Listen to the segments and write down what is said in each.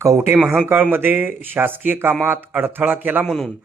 कवठे महांकाळमध्ये शासकीय कामात अडथळा केला म्हणून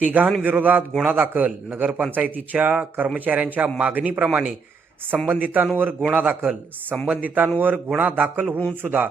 तिघांविरोधात गुन्हा दाखल. नगरपंचायतीच्या कर्मचाऱ्यांच्या मागणीप्रमाणे संबंधितांवर गुन्हा दाखल. संबंधितांवर गुन्हा दाखल होऊन सुद्धा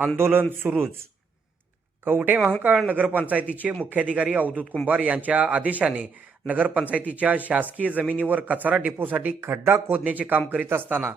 आंदोलन सुरूच. कवठे महांकाळ नगरपंचायतीचे मुख्याधिकारी अवधूत कुंभार यांच्या आदेशाने नगरपंचायतीच्या शासकीय जमिनीवर कचरा डेपोसाठी खड्डा खोदण्याचे काम करीत असताना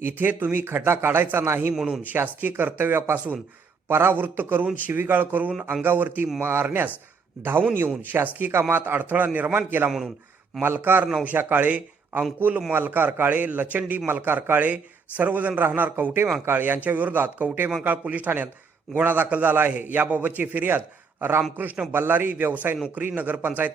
इथे तुम्ही खड्डा काढायचा नाही म्हणून शासकीय कर्तव्यापासून परावृत्त करून शिवीगाळ करून अंगावरती मारण्यास धावून येऊन शासकीय कामात अडथळा निर्माण केला म्हणून मालकार नवशा काळे अंकुल मालकार काळे लचंडी मालकार काळे सर्वजण राहणार कवटे महांकाळ यांच्या विरोधात कवठे महांकाळ पोलीस ठाण्यात गुन्हा दाखल झाला आहे. याबाबतची फिर्याद रामकृष्ण बल्लारी व्यवसाय नोकरी नगरपंचायत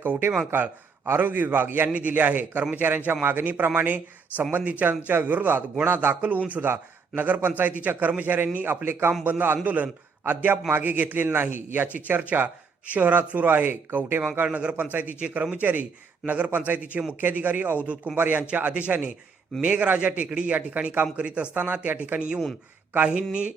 कवटे महांकाळ आरोग्य विभाग यांनी दिली आहे. कर्मचाऱ्यांच्या मागणीप्रमाणे संबंधितांच्या विरोधात गुन्हा दाखल होऊन सुद्धा नगरपंचायतीच्या कर्मचाऱ्यांनी आपले काम बंद आंदोलन अद्याप मागे घेतलेली नाही. याची चर्चा शहरात सुरू आहे. कवठेमांकाळ नगरपंचायतीचे कर्मचारी नगरपंचायतीचे मुख्याधिकारी अवधूत कुंभार यांच्या आदेशाने मेघराजा टेकडी या ठिकाणी काम करीत असताना त्या ठिकाणी येऊन काहींनी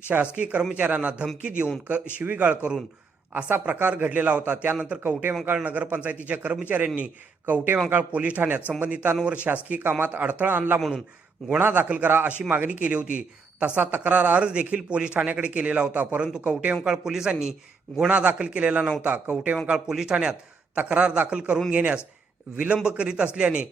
शासकीय कर्मचाऱ्यांना धमकी देऊन क शिवीगाळ करून असा प्रकार घडलेला होता. त्यानंतर कवठे मंकाळ नगरपंचायतीच्या कर्मचाऱ्यांनी कवठे मंकाळ पोलीस ठाण्यात संबंधितांवर शासकीय कामात अडथळा आणला म्हणून गुन्हा दाखल करा अशी मागणी केली होती. तसा तक्रार अर्ज देखील पोलीस ठाण्याकडे केलेला होता. परंतु कवटेवंकाळ पोलिसांनी गुन्हा दाखल केलेला नव्हता. कवटेवंकाळ पोलीस ठाण्यात तक्रार दाखल करून घेण्यास विलंब करीत असल्याने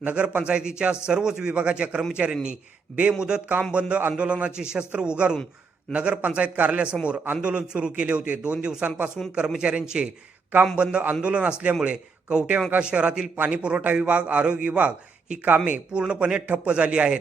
नगरपंचायतीच्या सर्वच विभागाच्या कर्मचाऱ्यांनी बेमुदत काम बंद आंदोलनाचे शस्त्र उगारून नगरपंचायत कार्यालयासमोर आंदोलन सुरू केले होते. दोन दिवसांपासून कर्मचाऱ्यांचे काम बंद आंदोलन असल्यामुळे कवटेवंकाळ शहरातील पाणीपुरवठा विभाग आरोग्य विभाग ही कामे पूर्णपणे ठप्प झाली आहेत.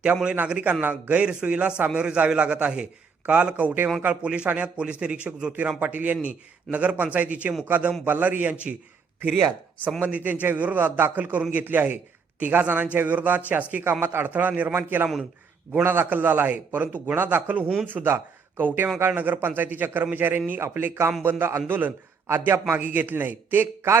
त्यामुळे नागरिकांना गैरसोयीला सामोरे जावे लागत आहे. काल कवठेमंकाळ पोलीस ठाण्यात पोलीस निरीक्षक ज्योतिराम पाटील यांनी नगरपंचायतीचे मुकादम बल्लारी यांची फिर्याद संबंधितांच्या विरोधात दाखल करून घेतली आहे. तिघा जणांच्या विरोधात शासकीय कामात अडथळा निर्माण केला म्हणून गुन्हा दाखल झाला आहे. परंतु गुन्हा दाखल होऊन सुद्धा कवठेमंकाळ नगरपंचायतीच्या कर्मचाऱ्यांनी आपले काम बंद आंदोलन अद्याप मागे घेतले नाही. ते का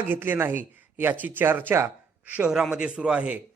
घेतले नाही याची चर्चा शहरामध्ये सुरू आहे.